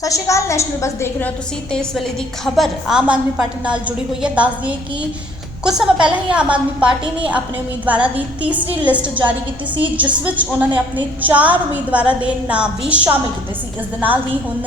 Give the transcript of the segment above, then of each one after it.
ਸਤਿ ਸ਼੍ਰੀ ਅਕਾਲ, ਨੈਸ਼ਨਲ ਬਸ ਦੇਖ ਰਹੇ ਹੋ ਤੁਸੀਂ ਤੇ ਇਸ ਵੇਲੇ ਦੀ ਖਬਰ ਆਮ ਆਦਮੀ ਪਾਰਟੀ ਨਾਲ ਜੁੜੀ ਹੋਈ ਹੈ। ਦੱਸ ਦਈਏ ਕਿ ਕੁਝ ਸਮਾਂ ਪਹਿਲਾਂ ਹੀ ਆਮ ਆਦਮੀ ਪਾਰਟੀ ਨੇ ਆਪਣੇ ਉਮੀਦਵਾਰਾਂ ਦੀ ਤੀਸਰੀ ਲਿਸਟ ਜਾਰੀ ਕੀਤੀ ਸੀ, ਜਿਸ ਵਿੱਚ ਉਹਨਾਂ ਨੇ ਆਪਣੇ ਚਾਰ ਉਮੀਦਵਾਰਾਂ ਦੇ ਨਾਮ ਵੀ ਸ਼ਾਮਿਲ ਕੀਤੇ ਸੀ। ਇਸ ਦੇ ਨਾਲ ਹੀ ਹੁਣ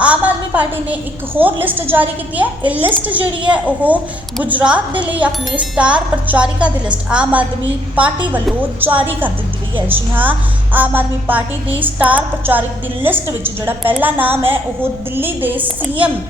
ਆਮ ਆਦਮੀ ਪਾਰਟੀ ਨੇ ਇੱਕ ਹੋਰ ਲਿਸਟ ਜਾਰੀ ਕੀਤੀ ਹੈ। ਇਹ ਲਿਸਟ ਜਿਹੜੀ ਹੈ, ਉਹ ਗੁਜਰਾਤ ਦੇ ਲਈ ਆਪਣੇ ਸਟਾਰ ਪ੍ਰਚਾਰਿਕਾ ਦੀ ਲਿਸਟ ਆਮ ਆਦਮੀ ਪਾਰਟੀ ਵੱਲੋਂ ਜਾਰੀ ਕਰ ਦਿੱਤੀ ਗਈ ਹੈ। ਜੀ ਹਾਂ, ਆਮ ਆਦਮੀ ਪਾਰਟੀ ਦੀ ਸਟਾਰ ਪ੍ਰਚਾਰਕ ਦੀ ਲਿਸਟ ਵਿੱਚ ਜਿਹੜਾ ਪਹਿਲਾ ਨਾਮ ਹੈ, ਉਹ ਦਿੱਲੀ ਦੇ ਸੀਐਮ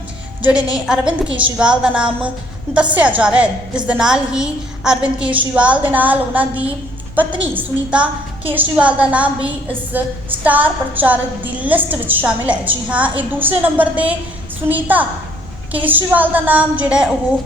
ਜਿਹੜੇ ਨੇ ਅਰਵਿੰਦ ਕੇਜਰੀਵਾਲ ਦਾ ਨਾਮ ਦੱਸਿਆ ਜਾ ਰਿਹਾ ਹੈ। ਇਸ ਦੇ ਨਾਲ ਹੀ ਅਰਵਿੰਦ ਕੇਜਰੀਵਾਲ ਦੇ ਨਾਲ ਉਹਨਾਂ ਦੀ ਪਤਨੀ ਸੁਨੀਤਾ ਕੇਜਰੀਵਾਲ ਦਾ ਨਾਮ ਵੀ ਇਸ ਸਟਾਰ ਪ੍ਰਚਾਰਕ ਦੀ ਲਿਸਟ ਵਿੱਚ ਸ਼ਾਮਿਲ ਹੈ। ਜੀ ਹਾਂ, ਇਹ ਦੂਸਰੇ ਨੰਬਰ ਤੇ ਸੁਨੀਤਾ ਕੇਜਰੀਵਾਲ ਦਾ ਨਾਮ ਜਿਹੜਾ ਉਹ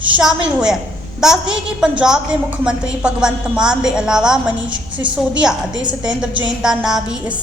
ਸ਼ਾਮਿਲ ਹੋਇਆ। ਦੱਸ ਕਿ ਪੰਜਾਬ ਦੇ ਮੁੱਖ ਮੰਤਰੀ ਭਗਵੰਤ ਮਾਨ ਦੇ ਇਲਾਵਾ ਮਨੀਸ਼ ਸਿਸੋਦੀਆ ਅਤੇ ਸਤੇਂਦਰ ਜੈਨ ਦਾ ਨਾਂ ਵੀ ਇਸ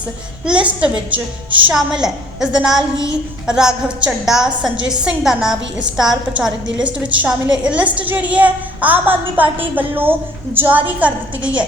ਲਿਸਟ ਵਿੱਚ ਸ਼ਾਮਿਲ ਹੈ। ਇਸ ਦੇ ਨਾਲ ਹੀ ਰਾਘਵ ਚੱਡਾ ਸੰਜੇ ਸਿੰਘ ਦਾ ਨਾਂ ਵੀ ਇਸ ਸਟਾਰ ਪ੍ਰਚਾਰਕ ਦੀ ਲਿਸਟ ਵਿੱਚ ਸ਼ਾਮਿਲ ਹੈ। ਇਹ ਲਿਸਟ ਜਿਹੜੀ ਹੈ, ਆਮ ਆਦਮੀ ਪਾਰਟੀ ਵੱਲੋਂ ਜਾਰੀ ਕਰ ਦਿੱਤੀ ਗਈ ਹੈ।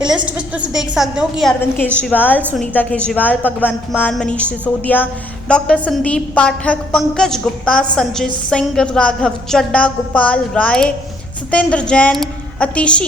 ਇਹ ਲਿਸਟ ਵਿੱਚ ਤੁਸੀਂ ਦੇਖ ਸਕਦੇ ਹੋ ਕਿ ਅਰਵਿੰਦ ਕੇਜਰੀਵਾਲ, ਸੁਨੀਤਾ ਕੇਜਰੀਵਾਲ, ਭਗਵੰਤ ਮਾਨ, ਮਨੀਸ਼ ਸਿਸੋਦੀਆ, ਡਾਕਟਰ ਸੰਦੀਪ ਪਾਠਕ, ਪੰਕਜ ਗੁਪਤਾ, ਸੰਜੇ ਸਿੰਘ, ਰਾਘਵ ਚੱਡਾ ਗੋਪਾਲ ਰਾਏ ਸਤਿੰਦਰ ਜੈਨ, ਅਤੀਸ਼ੀ,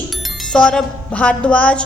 ਸੌਰਭ ਭਾਰਦਵਾਜ,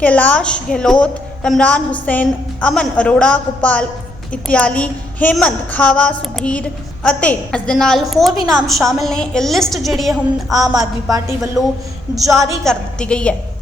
ਕੈਲਾਸ਼ ਗਹਿਲੋਤ, ਇਮਰਾਨ ਹੁਸੈਨ, ਅਮਨ ਅਰੋੜਾ, ਗੋਪਾਲ ਇਤਿਆਲੀ, ਹੇਮੰਤ ਖਾਵਾ, ਸੁਧੀਰ ਅਤੇ ਇਸ ਦੇ ਨਾਲ ਹੋਰ ਵੀ ਨਾਮ ਸ਼ਾਮਿਲ ਨੇ। ਇਹ ਲਿਸਟ ਜਿਹੜੀ ਹੈ ਹੁਣ ਆਮ ਆਦਮੀ ਪਾਰਟੀ ਵੱਲੋਂ ਜਾਰੀ ਕਰ ਦਿੱਤੀ ਗਈ ਹੈ।